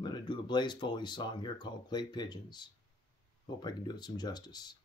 I'm going to do a Blaze Foley song here called Clay Pigeons. Hope I can do it some justice.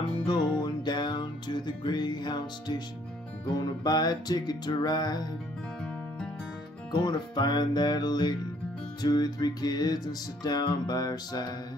I'm going down to the Greyhound station. I'm gonna buy a ticket to ride. I'm gonna find that lady with two or three kids and sit down by her side.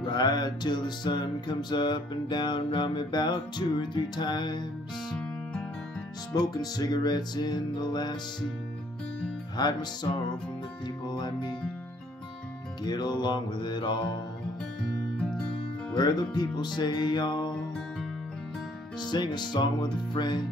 Ride till the sun comes up and down round me about two or three times. Smoking cigarettes in the last seat. Hide my sorrow from the people I meet. Get along with it all where the people say y'all sing a song with a friend.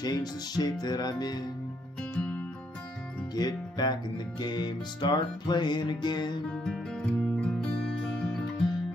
Change the shape that I'm in. Get back in the game and start playing again.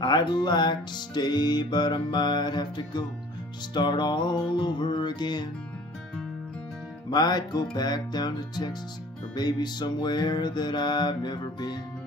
I'd like to stay but I might have to go to start all over again. Might go back down to Texas or maybe somewhere that I've never been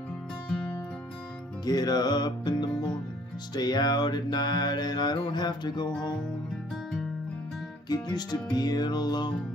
Get up in the morning, stay out at night, and I don't have to go home. Get used to being alone.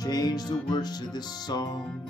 Change the words to this song.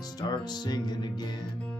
Start singing again.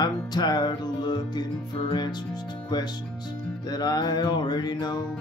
I'm tired of looking for answers to questions that I already know.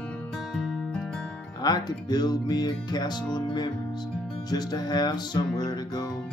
I could build me a castle of memories just to have somewhere to go.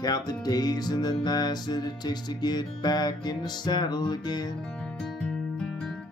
Count the days and the nights that it takes to get back in the saddle again.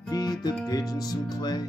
Feed the pigeons some clay,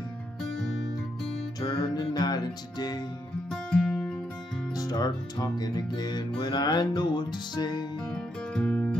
turn the night into day. Start talking again when I know what to say.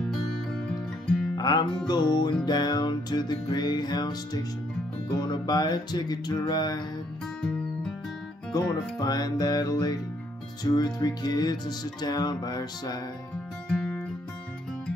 I'm going down to the Greyhound station. I'm gonna buy a ticket to ride. I'm gonna find that lady with two or three kids and sit down by her side.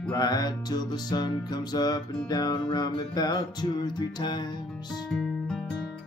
Ride till the sun comes up and down around me about two or three times.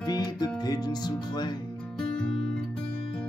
Feed the pigeons some clay.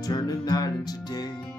Turn the night into day.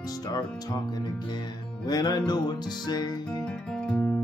And start talking again when I know what to say.